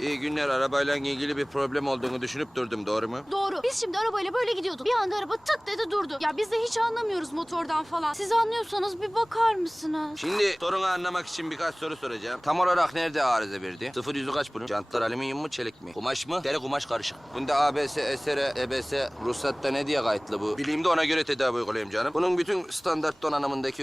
İyi günler. Arabayla ilgili bir problem olduğunu düşünüp durdum. Doğru mu? Doğru. Biz şimdi arabayla böyle gidiyorduk. Bir anda araba tık dedi durdu. Ya biz de hiç anlamıyoruz motordan falan. Siz anlıyorsanız bir bakar mısınız? Şimdi sorunu anlamak için birkaç soru soracağım. Tam olarak nerede arıza verdi? Sıfır yüzü kaç bunun? Jantlar alüminyum mu çelik mi? Kumaş mı? Deri kumaş karışık. Bunda ABS, SR, EBS, ruhsatta ne diye kayıtlı bu? Bileyim ona göre tedavi uygulayayım canım. Bunun bütün standart donanımındaki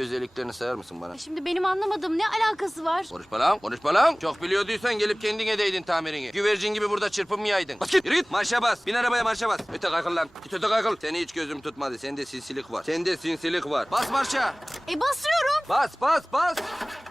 özelliklerini sayar mısın bana? E Şimdi benim anlamadığım ne alakası var? Konuşma lan, konuşma lan. Çok biliyorduysan gelip kendin edeydin tamirini. Güvercin gibi burada çırpınmayaydın. Bas git, yürü git. Marşa bas. Bin arabaya marşa bas. Öte kaykıl lan. Git öte kaykıl. Seni hiç gözüm tutmadı. Sende sinsilik var. Sende sinsilik var. Bas marşa. E basıyorum. Bas, bas, bas.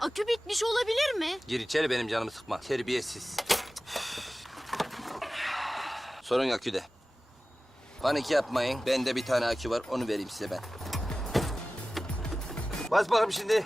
Akü bitmiş olabilir mi? Gir içeri benim canımı sıkma. Terbiyesiz. Sorun aküde. Panik yapmayın. Bende bir tane akü var. Onu vereyim size ben. Bas bakalım şimdi.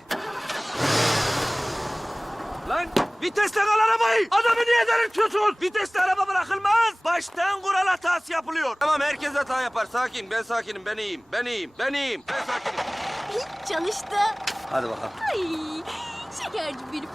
Lan viteste kal arabayı. Adamı niye delirtiyorsun? Viteste araba bırakılmaz. Baştan kural hatası yapılıyor. Tamam herkes hata yapar. Sakin. Ben sakinim. Ben iyiyim. Ben iyiyim. Ben iyiyim. Ben sakinim. Çalıştı. Hadi bakalım. Ay şekercim benim.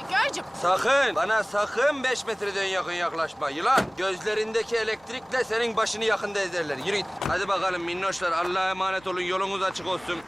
Şekercim. Sakın. Bana sakın beş metreden yakın yaklaşma. Yılan. Gözlerindeki elektrikle senin başını yakında ezerler. Yürü git. Hadi bakalım minnoşlar. Allah'a emanet olun. Yolunuz açık olsun.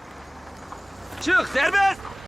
Çık serbest.